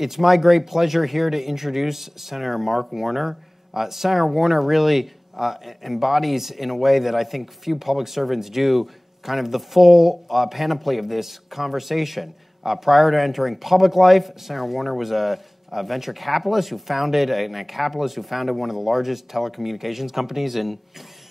It's my great pleasure here to introduce Senator Mark Warner. Uh, Senator Warner really uh, embodies, in a way that I think few public servants do, kind of the full uh, panoply of this conversation. Uh, prior to entering public life, Senator Warner was a, a venture capitalist who founded, and a capitalist who founded one of the largest telecommunications companies in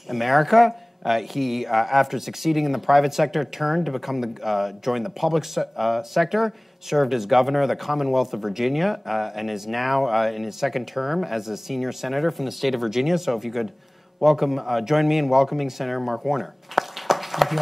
America. Uh, he, uh, after succeeding in the private sector, turned to become the uh, join the public se- uh, sector. Served as governor of the Commonwealth of Virginia, uh, and is now uh, in his second term as a senior senator from the state of Virginia. So, if you could welcome, join me in welcoming Senator Mark Warner. Thank you.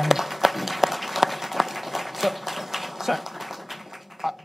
So, so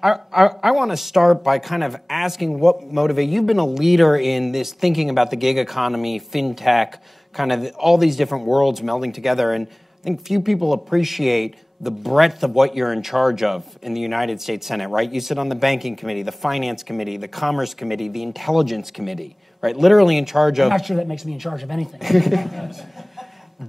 I, I, I want to start by kind of asking what motivated you've been a leader in this thinking about the gig economy, fintech kind of all these different worlds melding together. And I think few people appreciate the breadth of what you're in charge of in the United States Senate, right? You sit on the banking committee, the finance committee, the commerce committee, the intelligence committee, right? Literally in charge of. I'm not sure that makes me in charge of anything.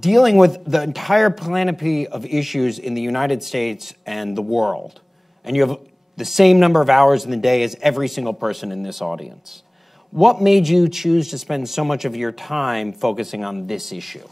dealing with the entire panoply of issues in the United States and the world. And you have the same number of hours in the day as every single person in this audience. What made you choose to spend so much of your time focusing on this issue?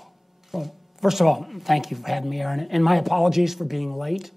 Well, first of all, thank you for having me, Aaron. And my apologies for being late.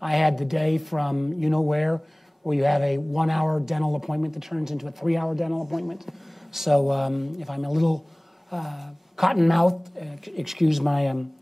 I had the day from you know where, where you have a one hour dental appointment that turns into a three hour dental appointment. So um, if I'm a little uh, cotton mouth, uh, excuse my, um,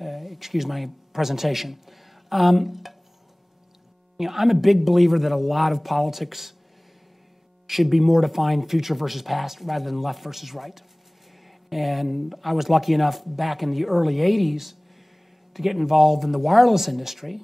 uh, excuse my presentation. Um, you know, I'm a big believer that a lot of politics should be more defined future versus past rather than left versus right. And I was lucky enough back in the early 80s to get involved in the wireless industry.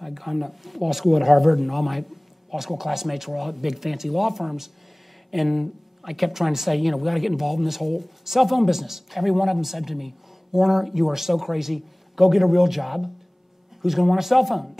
I'd gone to law school at Harvard, and all my law school classmates were all at big fancy law firms. And I kept trying to say, you know, we got to get involved in this whole cell phone business. Every one of them said to me, Warner, you are so crazy. Go get a real job. Who's going to want a cell phone?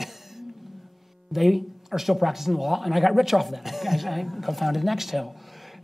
they are still practicing law, and I got rich off of that. I, I co-founded Nextel,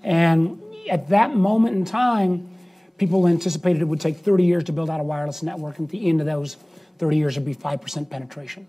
and at that moment in time, people anticipated it would take 30 years to build out a wireless network, and at the end of those 30 years, would be 5% penetration.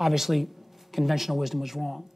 Obviously, conventional wisdom was wrong.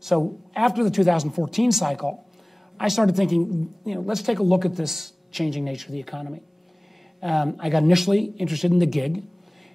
So after the 2014 cycle, I started thinking, you know, let's take a look at this changing nature of the economy. Um, I got initially interested in the gig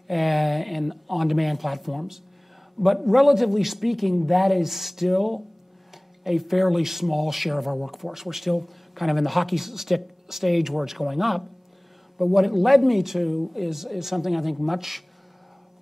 uh, and on-demand platforms. But relatively speaking, that is still a fairly small share of our workforce. We're still kind of in the hockey stick stage where it's going up. But what it led me to is, is something I think much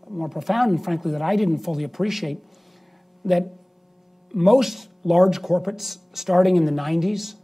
more profound and frankly that I didn't fully appreciate that most large corporates starting in the 90s,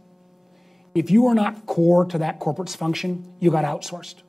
if you were not core to that corporate's function, you got outsourced.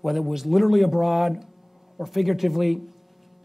Whether it was literally abroad or figuratively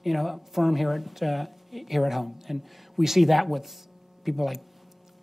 you know, firm here at uh, here at home, and we see that with people like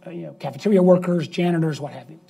uh, you know cafeteria workers, janitors, what have you.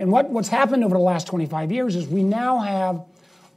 And what, what's happened over the last 25 years is we now have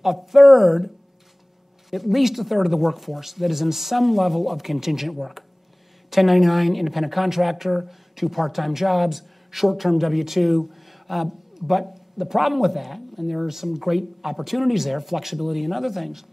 a third, at least a third of the workforce that is in some level of contingent work. 1099 independent contractor, two part-time jobs, short-term W-2. Uh, but the problem with that, and there are some great opportunities there, flexibility and other things,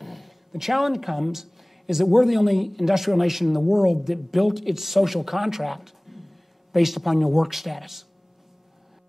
the challenge comes is that we're the only industrial nation in the world that built its social contract based upon your work status.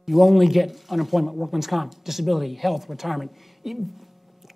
You only get unemployment, workman's comp, disability, health, retirement,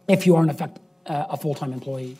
if you are in effect uh, a full time employee.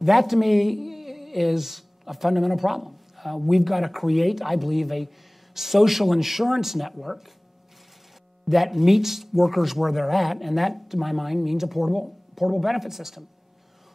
That to me is a fundamental problem. Uh, we've got to create, I believe, a social insurance network that meets workers where they're at, and that, to my mind, means a portable, portable benefit system.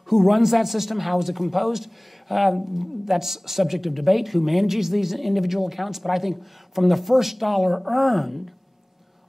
Who runs that system? How is it composed? Uh, that's subject of debate. Who manages these individual accounts? But I think from the first dollar earned,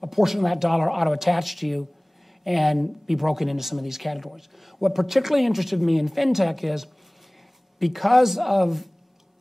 a portion of that dollar ought to attach to you and be broken into some of these categories. What particularly interested me in fintech is because of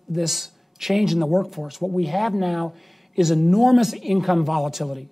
this change in the workforce, what we have now is enormous income volatility.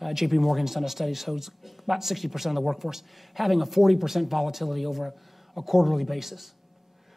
Uh, JP Morgan's done a study, so it's about 60% of the workforce having a 40% volatility over a quarterly basis.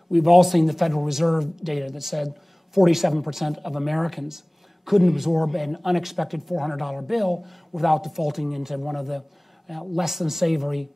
We've all seen the Federal Reserve data that said 47% of Americans couldn't absorb an unexpected $400 bill without defaulting into one of the uh, less than savory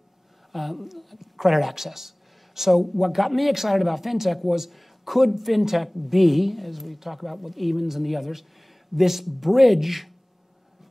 uh, credit access. So, what got me excited about fintech was could fintech be, as we talk about with Evans and the others, this bridge?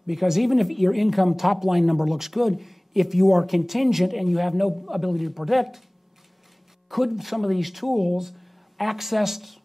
Because even if your income top line number looks good, if you are contingent and you have no ability to predict, could some of these tools accessed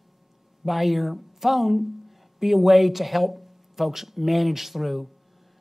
by your phone be a way to help folks manage through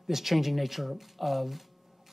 this changing nature of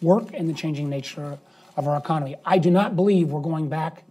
work and the changing nature of our economy? I do not believe we're going back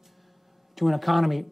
to an economy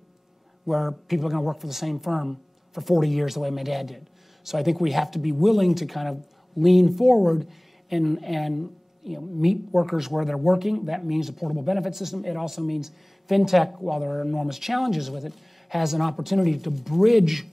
where people are going to work for the same firm for 40 years the way my dad did. So I think we have to be willing to kind of lean forward and, and you know, meet workers where they're working. That means a portable benefit system. It also means fintech, while there are enormous challenges with it, has an opportunity to bridge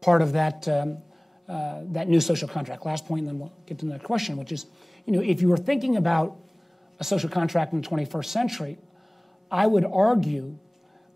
part of that, um, uh, that new social contract. Last point, and then we'll get to the question, which is, you know, if you were thinking about a social contract in the 21st century, I would argue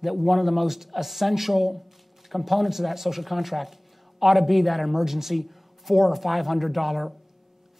that one of the most essential components of that social contract ought to be that emergency four or five hundred dollar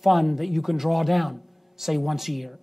fund that you can draw down, say once a year.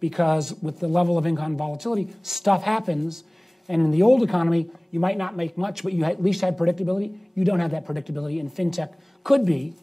Because with the level of income volatility, stuff happens. And in the old economy, you might not make much, but you at least had predictability. You don't have that predictability, and fintech could be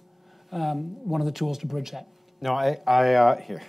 um, one of the tools to bridge that. No, I, I uh, here.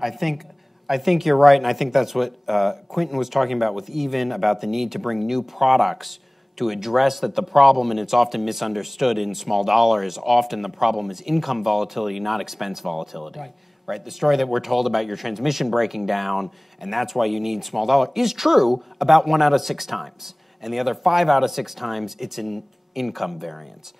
I think I think you're right, and I think that's what uh, Quinton was talking about with Even about the need to bring new products to address that the problem, and it's often misunderstood in small dollars. Often the problem is income volatility, not expense volatility. Right. Right. The story that we're told about your transmission breaking down, and that's why you need small dollar, is true about one out of six times, and the other five out of six times it's an income variance.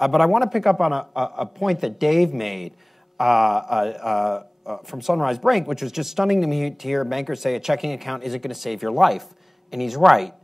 Uh, but I want to pick up on a, a, point that Dave made. Uh, uh, uh, uh, from Sunrise Bank, which was just stunning to me to hear bankers say a checking account isn't going to save your life. And he's right.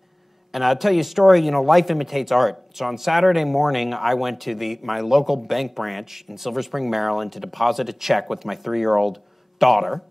And I'll tell you a story, you know, life imitates art. So on Saturday morning, I went to the, my local bank branch in Silver Spring, Maryland to deposit a check with my three year old daughter.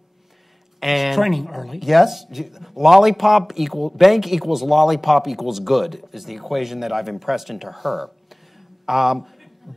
And training early. Yes. Lollipop equal bank equals lollipop equals good is the equation that I've impressed into her. Um,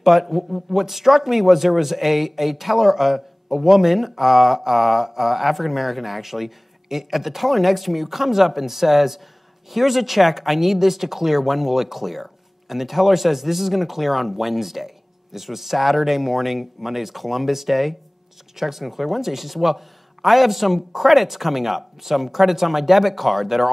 but what struck me was there was a, a teller, a, a woman, uh, uh, uh African American actually, at the teller next to me who comes up and says, Here's a check. I need this to clear. When will it clear? And the teller says, This is going to clear on Wednesday. This was Saturday morning. Monday is Columbus Day. This check's going to clear Wednesday. She said, Well, I have some credits coming up, some credits on my debit card that are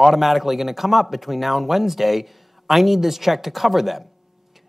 automatically going to come up between now and Wednesday. I need this check to cover them.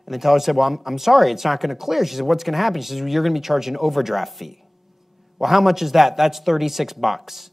And the teller said, Well, I'm, I'm sorry, it's not going to clear. She said, What's going to happen? She says, well, You're going to be charged an overdraft fee. Well, how much is that? That's 36 bucks.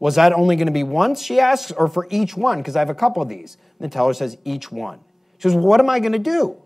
Was that only going to be once, she asks, or for each one? Because I have a couple of these. And the teller says, each one. She says, what am I going to do?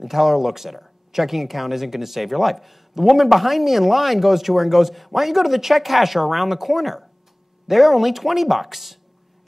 The teller looks at her. Checking account isn't going to save your life. The woman behind me in line goes to her and goes, why don't you go to the check casher around the corner? They're only 20 bucks.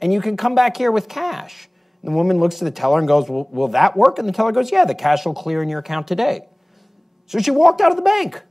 And you can come back here with cash. And the woman looks to the teller and goes, well, will that work? And the teller goes, yeah, the cash will clear in your account today. So she walked out of the bank.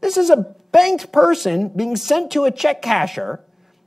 This is a banked person being sent to a check casher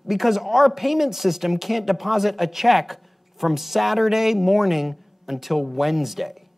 because our payment system can't deposit a check from Saturday morning until Wednesday.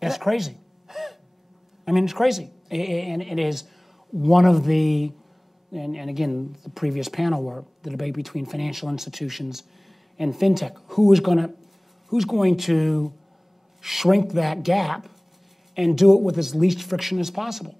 That's crazy. I mean, it's crazy. And it is one of the, and, and again, the previous panel were the debate between financial institutions and fintech. Who is going to, who's going to shrink that gap and do it with as least friction as possible?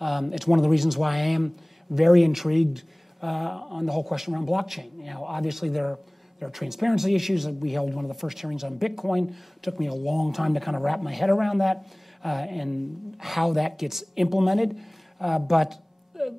Um, it's one of the reasons why I am very intrigued uh, on the whole question around blockchain. You know, obviously there are, there are transparency issues. We held one of the first hearings on Bitcoin. It took me a long time to kind of wrap my head around that uh, and how that gets implemented. Uh, but uh,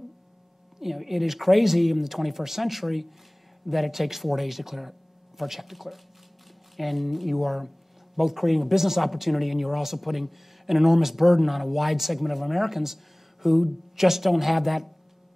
you know, it is crazy in the 21st century that it takes four days to clear for a check to clear, and you are both creating a business opportunity and you're also putting an enormous burden on a wide segment of Americans who just don't have that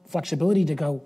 flexibility to go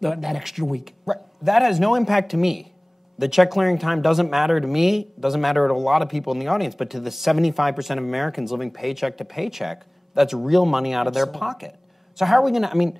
the, that extra week. Right. That has no impact to me. The check clearing time doesn't matter to me, doesn't matter to a lot of people in the audience, but to the 75% of Americans living paycheck to paycheck, that's real money out of their pocket. So how are we going to, I mean,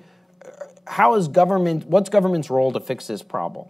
how is government, what's government's role to fix this problem?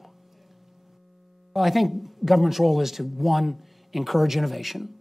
Well, I think government's role is to, one, encourage innovation.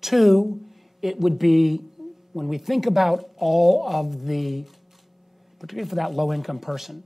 Two, it would be when we think about all of the, particularly for that low income person,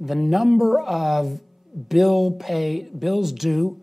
the number of bill pay bills due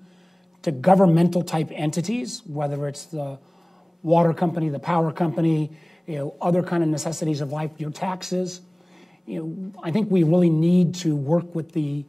to governmental type entities, whether it's the water company, the power company, you know, other kind of necessities of life, your taxes. You know, I think we really need to work with the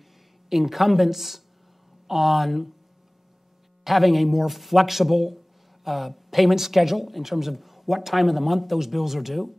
incumbents on having a more flexible uh, payment schedule in terms of what time of the month those bills are due.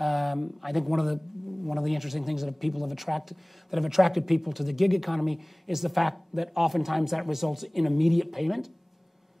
Um, I think one of the one of the interesting things that people have attracted that have attracted people to the gig economy is the fact that oftentimes that results in immediate payment.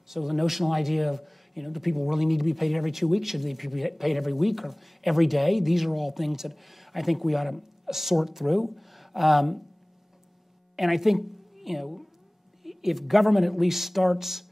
So the notional idea of you know, do people really need to be paid every two weeks? Should they be paid every week or every day? These are all things that I think we ought to sort through. Um, and I think you know, if government at least starts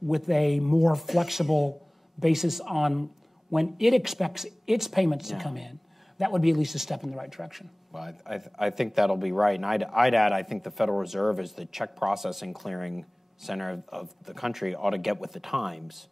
with a more flexible basis on when it expects its payments yeah. to come in, that would be at least a step in the right direction. Well, I, I, I think that'll be right. And I'd, I'd, add, I think the Federal Reserve is the check processing clearing center of, of the country ought to get with the times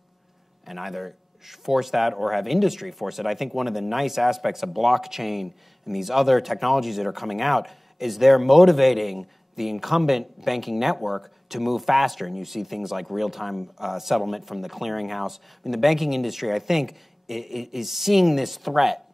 and either force that or have industry force it. I think one of the nice aspects of blockchain and these other technologies that are coming out is they're motivating the incumbent banking network to move faster. And you see things like real time uh, settlement from the clearinghouse. I mean, the banking industry, I think, is seeing this threat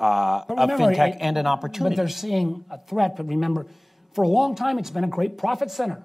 uh, remember, of fintech it, and an opportunity. But they're seeing a threat. But remember, for a long time, it's been a great profit center.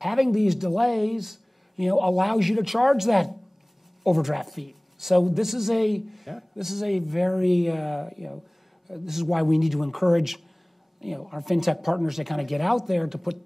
Having these delays, you know, allows you to charge that overdraft fee. So this is a yeah. this is a very uh, you know this is why we need to encourage you know our fintech partners to kind of get out there to put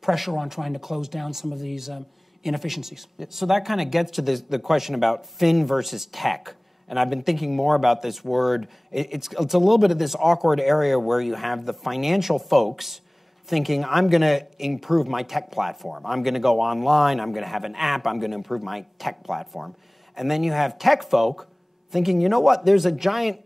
pressure on trying to close down some of these um, inefficiencies. So that kind of gets to this, the question about fin versus tech. And I've been thinking more about this word. It's, it's a little bit of this awkward area where you have the financial folks thinking, I'm going to improve my tech platform. I'm going to go online. I'm going to have an app. I'm going to improve my tech platform. And then you have tech folk thinking, you know what? There's a giant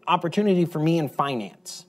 opportunity for me in finance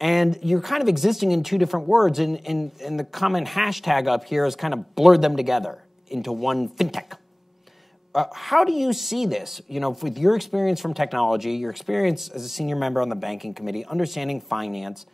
and you're kind of existing in two different words and, and, and the common hashtag up here has kind of blurred them together into one fintech. Uh, how do you see this you know with your experience from technology your experience as a senior member on the banking committee understanding finance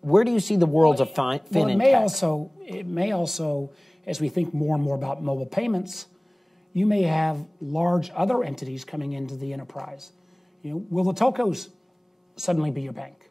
where do you see the worlds of fin, well, it may tech? also it may also as we think more and more about mobile payments you may have large other entities coming into the enterprise. You know will the telcos suddenly be your bank?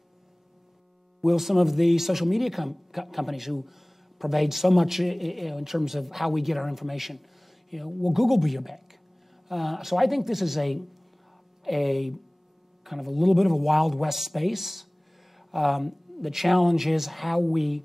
Will some of the social media com- companies who so much in terms of how we get our information, you know, will Google be your bank? Uh, so I think this is a, a kind of a little bit of a wild west space. Um, the challenge is how we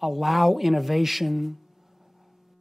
allow innovation.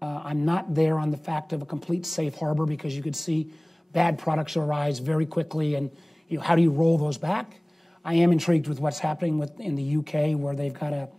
Uh, I'm not there on the fact of a complete safe harbor because you could see bad products arise very quickly, and you know, how do you roll those back? I am intrigued with what's happening with, in the UK, where they've got a,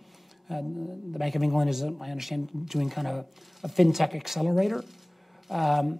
the Bank of England is, I understand, doing kind of a fintech accelerator. Um,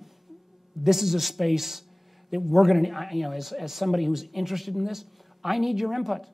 this is a space that we're going to, you know, as, as somebody who's interested in this, I need your input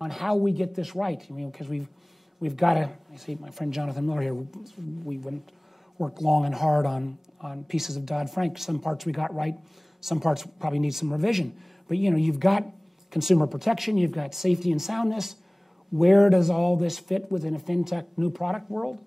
on how we get this right. I mean, because we've we've got to. I see my friend Jonathan Miller here. We went worked long and hard on on pieces of Dodd Frank. Some parts we got right. Some parts probably need some revision. But you know, you've got consumer protection, you've got safety and soundness. Where does all this fit within a fintech new product world?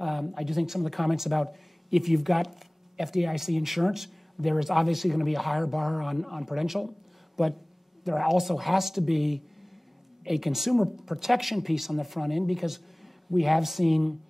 Um, I do think some of the comments about if you've got FDIC insurance, there is obviously going to be a higher bar on, on Prudential, but there also has to be a consumer protection piece on the front end because we have seen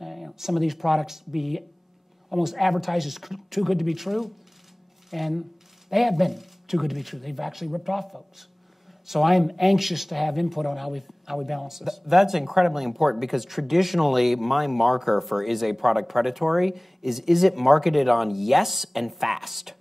uh, some of these products be almost advertised as too good to be true, and they have been too good to be true. They've actually ripped off folks. So I'm anxious to have input on how we how we balance this. That's incredibly important because traditionally my marker for is a product predatory is is it marketed on yes and fast.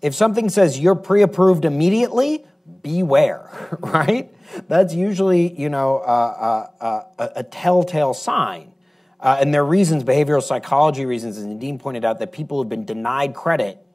If something says you're pre-approved immediately, beware, right? That's usually you know uh, uh, uh, a telltale sign. Uh, and there are reasons, behavioral psychology reasons, as Nadine pointed out, that people have been denied credit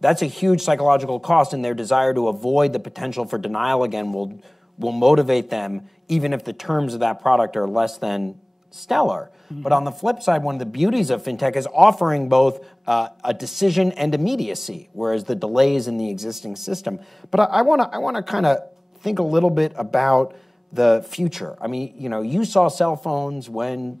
that's a huge psychological cost, and their desire to avoid the potential for denial again will, will motivate them, even if the terms of that product are less than stellar. Mm-hmm. But on the flip side, one of the beauties of fintech is offering both uh, a decision and immediacy, whereas the delays in the existing system. But I want to I want to kind of think a little bit about the future. I mean, you know, you saw cell phones when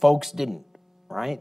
folks didn't. right?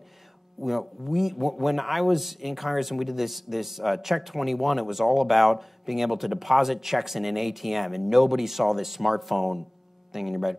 You know, we when I was in Congress and we did this this uh, Check 21, it was all about being able to deposit checks in an ATM, and nobody saw this smartphone thing in your bed,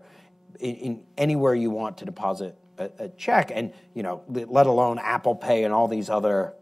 in, in anywhere you want to deposit a, a, check, and you know, let alone Apple Pay and all these other,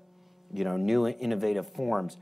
you know, new innovative forms.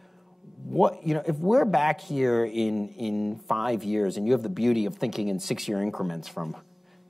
What you know, if we're back here in in five years, and you have the beauty of thinking in six year increments from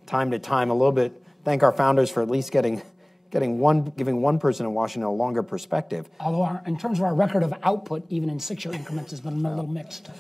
time to time, a little bit. Thank our founders for at least getting getting one, giving one person in Washington a longer perspective. Although, our, in terms of our record of output, even in six-year increments, has been a little mixed.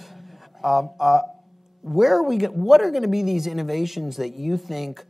Um, uh, where are we? What are going to be these innovations that you think,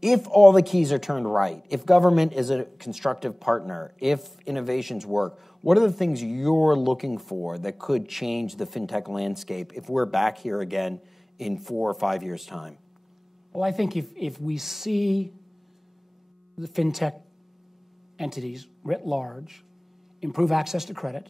if all the keys are turned right, if government is a constructive partner, if innovations work, what are the things you're looking for that could change the fintech landscape if we're back here again in four or five years' time? Well, I think if, if we see the fintech entities writ large improve access to credit,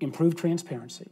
improve transparency.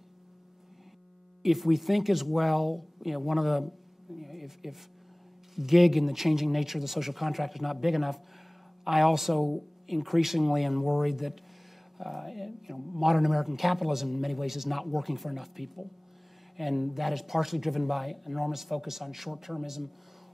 If we think as well, you know, one of the, you know, if, if gig and the changing nature of the social contract is not big enough, I also increasingly am worried that uh, you know, modern American capitalism in many ways is not working for enough people. And that is partially driven by enormous focus on short termism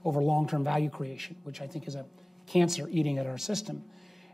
over long term value creation, which I think is a cancer eating at our system.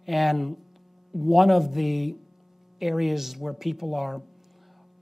And one of the areas where people are,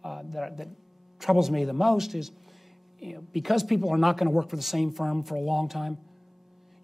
uh, that, that, troubles me the most is you know, because people are not going to work for the same firm for a long time.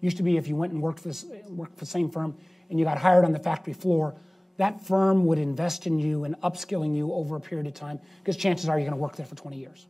Used to be if you went and worked for, this, worked for the same firm and you got hired on the factory floor, that firm would invest in you and upskilling you over a period of time because chances are you're going to work there for 20 years.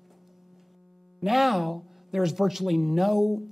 Now, there's virtually no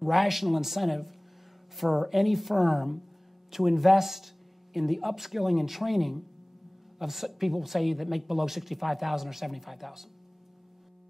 rational incentive for any firm to invest in the upskilling and training of people say that make below 65,000 or 75,000.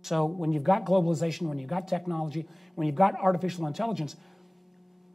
So when you've got globalization, when you've got technology, when you've got artificial intelligence,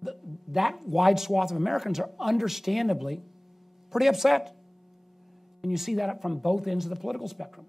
th- that wide swath of Americans are understandably pretty upset. And you see that from both ends of the political spectrum.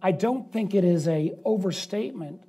I don't think it is a overstatement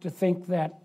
to think that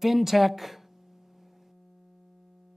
fintech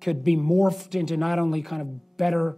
could be morphed into not only kind of better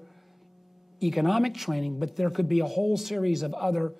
economic training, but there could be a whole series of other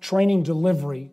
training delivery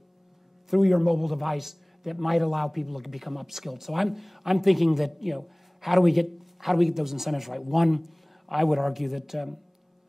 through your mobile device that might allow people to become upskilled. So I'm I'm thinking that you know how do we get how do we get those incentives right? One, I would argue that um,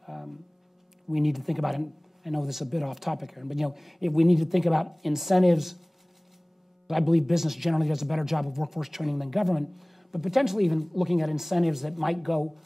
um, we need to think about and I know this is a bit off topic here, but you know if we need to think about incentives. I believe business generally does a better job of workforce training than government but potentially even looking at incentives that might go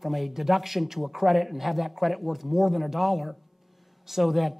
from a deduction to a credit and have that credit worth more than a dollar so that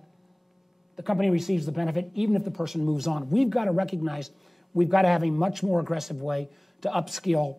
the company receives the benefit even if the person moves on. We've got to recognize we've got to have a much more aggressive way to upskill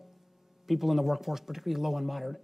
people in the workforce, particularly low and moderate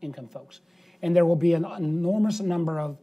income folks. And there will be an enormous number of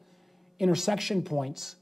intersection points.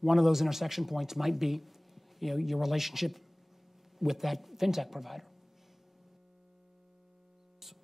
One of those intersection points might be you know, your relationship with that fintech provider.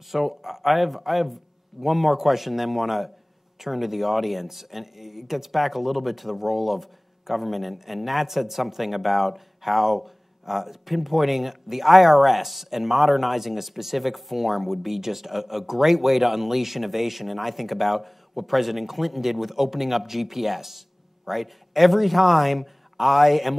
So I have I have one more question, then want to turn to the audience, and it gets back a little bit to the role of government. And, and Nat said something about how uh, pinpointing the IRS and modernizing a specific form would be just a, a great way to unleash innovation. And I think about what President Clinton did with opening up GPS. Right, every time I am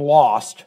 lost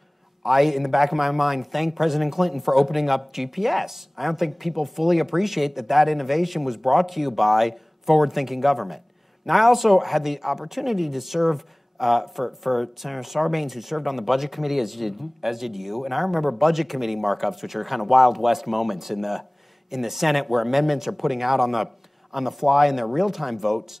I, in the back of my mind, thank President Clinton for opening up GPS. I don't think people fully appreciate that that innovation was brought to you by forward thinking government. Now, I also had the opportunity to serve uh, for, for Senator Sarbanes, who served on the Budget Committee, as did, mm-hmm. as did you. And I remember Budget Committee markups, which are kind of Wild West moments in the, in the Senate where amendments are putting out on the, on the fly in their real time votes.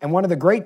And one of the great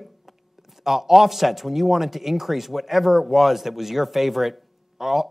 uh, offsets when you wanted to increase whatever it was that was your favorite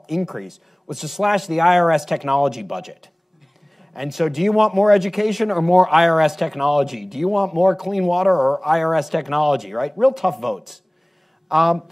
increase was to slash the IRS technology budget. And so, do you want more education or more IRS technology? Do you want more clean water or IRS technology, right? Real tough votes. Um,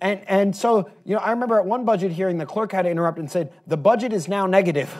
and, and so, you know, I remember at one budget hearing, the clerk had to interrupt and said, the budget is now negative.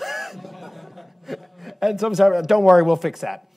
and some said, don't worry, we'll fix that.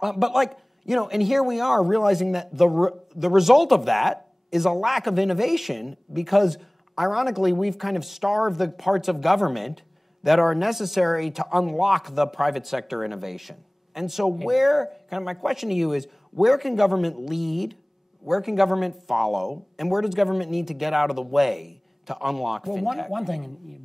Uh, but like, you know, and here we are realizing that the, re- the result of that is a lack of innovation because ironically, we've kind of starved the parts of government that are necessary to unlock the private sector innovation. And so, where, kind of my question to you is where can government lead? Where can government follow? And where does government need to get out of the way to unlock well, fintech? One, one thing, and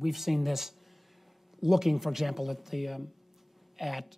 we've seen this looking, for example, at the um, at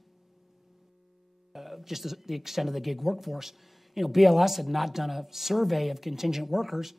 uh, just the, the extent of the gig workforce. You know, BLS had not done a survey of contingent workers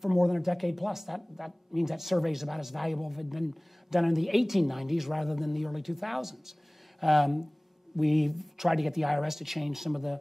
for more than a decade plus. That that means that survey is about as valuable if it had been done in the 1890s rather than the early 2000s. Um, we've tried to get the IRS to change some of the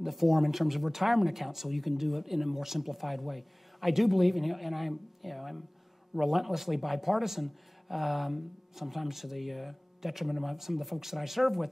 the form in terms of retirement accounts so you can do it in a more simplified way. I do believe, and, and I'm you know I'm relentlessly bipartisan, um, sometimes to the uh, detriment of my, some of the folks that I serve with.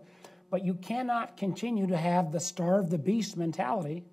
But you cannot continue to have the starve the beast mentality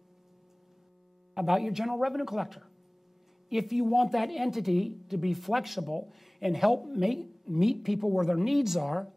about your general revenue collector. If you want that entity to be flexible and help make, meet people where their needs are,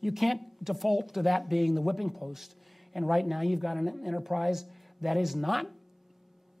you can't default to that being the whipping post. And right now, you've got an enterprise that is not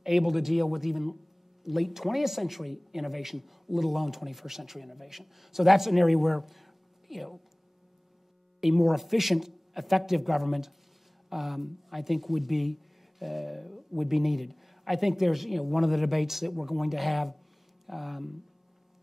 able to deal with even late 20th century innovation, let alone 21st century innovation. So that's an area where, you know, a more efficient, effective government, um, I think, would be uh, would be needed. I think there's, you know, one of the debates that we're going to have, um,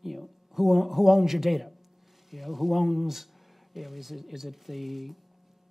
you know, who who owns your data, you know, who owns, you know, is it is it the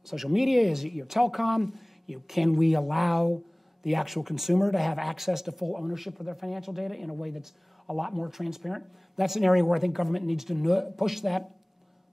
social media, is it your telecom, you know, can we allow the actual consumer to have access to full ownership of their financial data in a way that's a lot more transparent. That's an area where I think government needs to push that,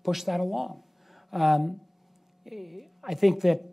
push that along. Um, I think that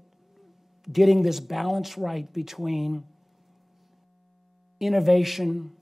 getting this balance right between innovation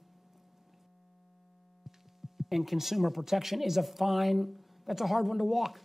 and consumer protection is a fine, that's a hard one to walk,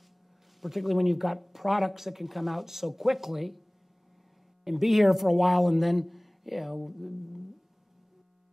particularly when you've got products that can come out so quickly and be here for a while and then you know,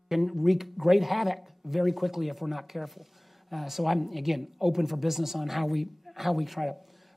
can wreak great havoc very quickly if we're not careful. Uh, so I'm again open for business on how we how we try to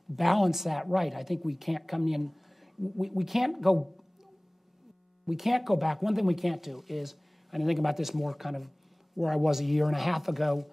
balance that right. I think we can't come in. We, we can't go. We can't go back. One thing we can't do is, and I think about this more kind of where I was a year and a half ago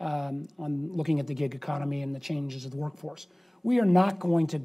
um, on looking at the gig economy and the changes of the workforce. We are not going to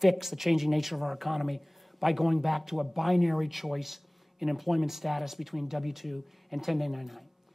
fix the changing nature of our economy by going back to a binary choice in employment status between W 2 and 1099.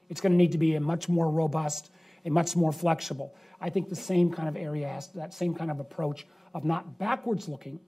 It's going to need to be a much more robust, a much more flexible. I think the same kind of area has that same kind of approach of not backwards looking,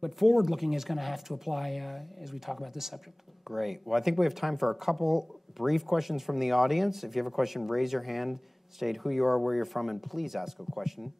but forward looking is going to have to apply uh, as we talk about this subject. Great. Well, I think we have time for a couple brief questions from the audience. If you have a question, raise your hand, state who you are, where you're from, and please ask a question.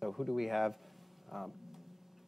So, who do we have um,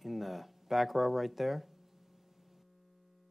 in the Back row right there.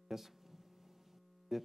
Yes. Yes.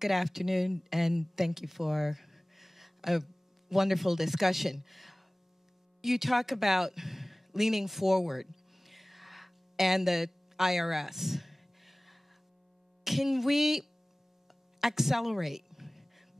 Good afternoon, and thank you for a wonderful discussion. You talk about leaning forward and the IRS. Can we accelerate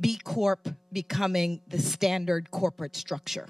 B Corp becoming the standard corporate structure?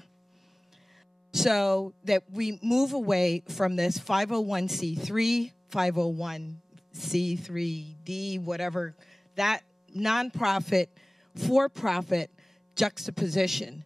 so that we move away from this 501c3, 501c3d, whatever, that nonprofit, for profit juxtaposition,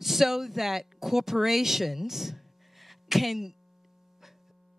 so that corporations can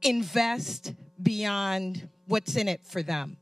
invest beyond what's in it for them.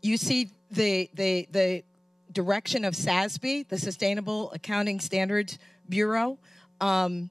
You see the, the, the direction of SASB, the Sustainable Accounting Standards Bureau. Um,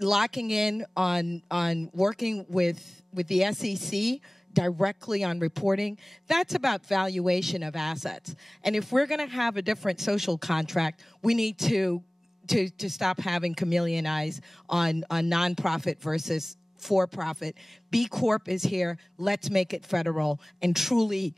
locking in on on working with with the SEC directly on reporting that's about valuation of assets and if we're going to have a different social contract we need to to to stop having chameleon eyes on on nonprofit versus for profit b corp is here. Let's make it federal and truly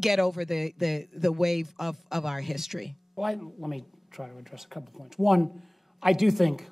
get over the the the wave of of our history. Well I, let me try to address a couple points. One i do think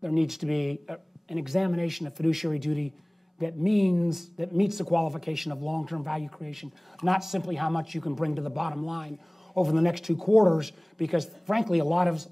there needs to be a, an examination of fiduciary duty that means that meets the qualification of long-term value creation, not simply how much you can bring to the bottom line over the next two quarters, because frankly, a lot of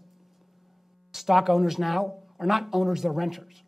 stock owners now are not owners, they're renters.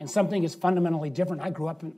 And something is fundamentally different. I grew up in,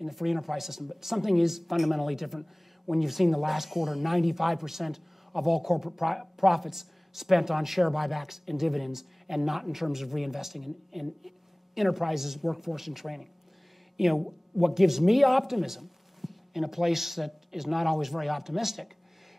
in the free enterprise system, but something is fundamentally different when you've seen the last quarter 95% of all corporate pro- profits spent on share buybacks and dividends and not in terms of reinvesting in, in enterprises, workforce, and training. You know, what gives me optimism in a place that is not always very optimistic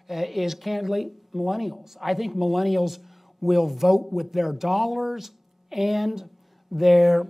is candidly millennials. I think millennials will vote with their dollars and their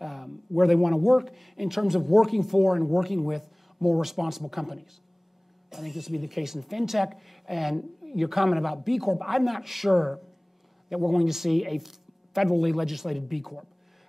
um, where they want to work in terms of working for and working with more responsible companies. I think this will be the case in fintech. And your comment about B Corp, I'm not sure that we're going to see a federally legislated B Corp.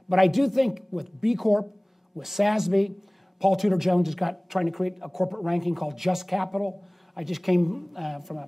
But I do think with B Corp, with SASB, Paul Tudor Jones has got trying to create a corporate ranking called Just Capital. I just came uh, from a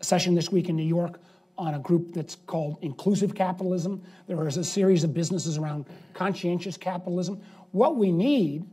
session this week in New York on a group that's called Inclusive Capitalism. There is a series of businesses around conscientious capitalism. What we need,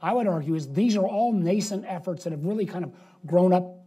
I would argue, is these are all nascent efforts that have really kind of grown up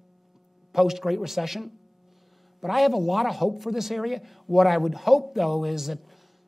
post Great Recession. But I have a lot of hope for this area. What I would hope, though, is that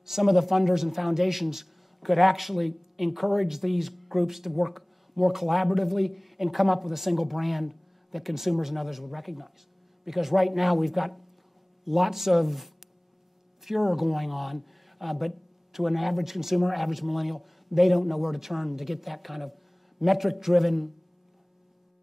some of the funders and foundations could actually encourage these groups to work more collaboratively and come up with a single brand that consumers and others would recognize. Because right now we've got lots of furor going on, uh, but to an average consumer, average millennial, they don't know where to turn to get that kind of metric driven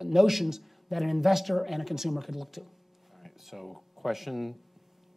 notions that an investor and a consumer could look to. All right, so question,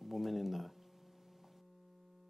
woman in the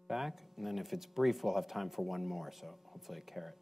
back, and then if it's brief, we'll have time for one more, so hopefully a carrot.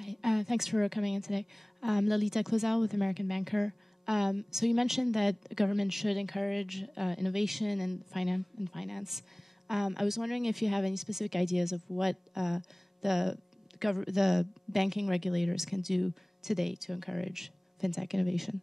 Hi, uh, thanks for coming in today. Um, Lalita Clozel with American Banker. Um, so you mentioned that government should encourage uh, innovation and finance. And finance. Um, I was wondering if you have any specific ideas of what uh, the the banking regulators can do today to encourage fintech innovation.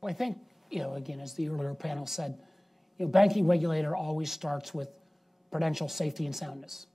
Well, I think you know again, as the earlier panel said, you know, banking regulator always starts with prudential safety and soundness.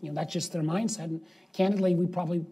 You know, that's just their mindset, and candidly, we probably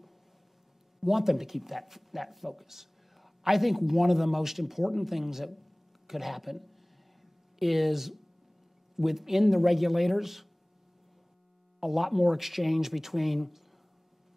want them to keep that that focus. I think one of the most important things that could happen is within the regulators, a lot more exchange between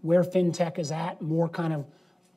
where fintech is at, more kind of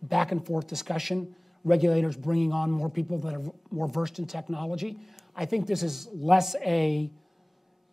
back and forth discussion, regulators bringing on more people that are more versed in technology. I think this is less a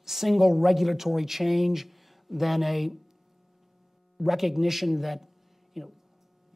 single regulatory change than a recognition that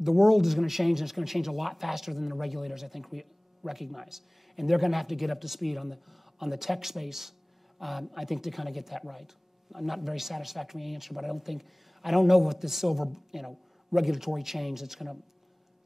the world is going to change, and it's going to change a lot faster than the regulators, I think, we recognize. And they're going to have to get up to speed on the on the tech space, um, I think, to kind of get that right. I'm not very satisfactory answer, but I don't think I don't know what this silver, you know, regulatory change that's going to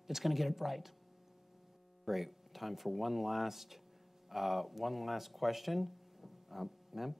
it's going to get it right. Great. Time for one last uh, one last question, um, ma'am.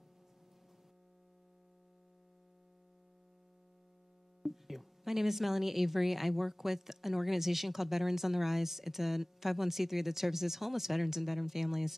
My name is Melanie Avery. I work with an organization called Veterans on the Rise. It's a 501c3 that services homeless veterans and veteran families.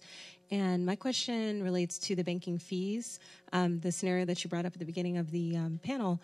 And my question relates to the banking fees, um, the scenario that you brought up at the beginning of the um, panel.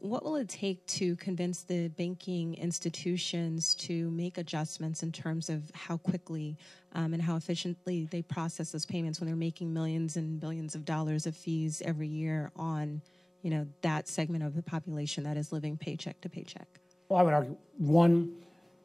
What will it take to convince the banking institutions to make adjustments in terms of how quickly um, and how efficiently they process those payments when they're making millions and billions of dollars of fees every year on? You know that segment of the population that is living paycheck to paycheck? Well, I would argue one,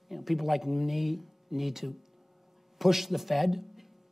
you know, people like me need to push the Fed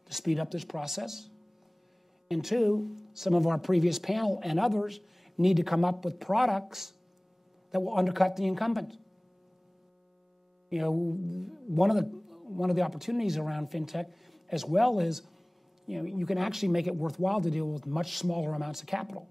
to speed up this process, and two, some of our previous panel and others need to come up with products that will undercut the incumbent. You know, one of the one of the opportunities around fintech, as well as, you know, you can actually make it worthwhile to deal with much smaller amounts of capital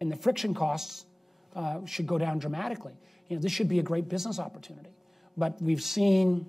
and the friction costs uh, should go down dramatically. You know, this should be a great business opportunity. But we've seen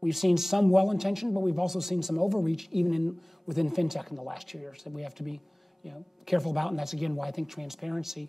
we've seen some well-intentioned, but we've also seen some overreach even in within fintech in the last two years that we have to be you know, careful about. And that's again why I think transparency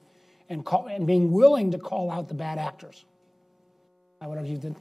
and call, and being willing to call out the bad actors. I would argue that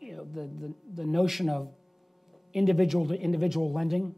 you know, the, the, the notion of individual to individual lending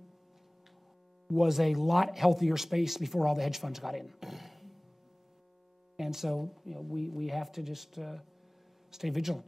was a lot healthier space before all the hedge funds got in. And so, you know, we, we have to just uh, stay vigilant.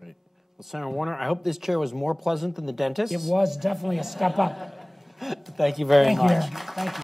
Right. Well, Senator Warner, I hope this chair was more pleasant than the dentist. It was definitely a step up. Thank you very Thank much. You, Thank you.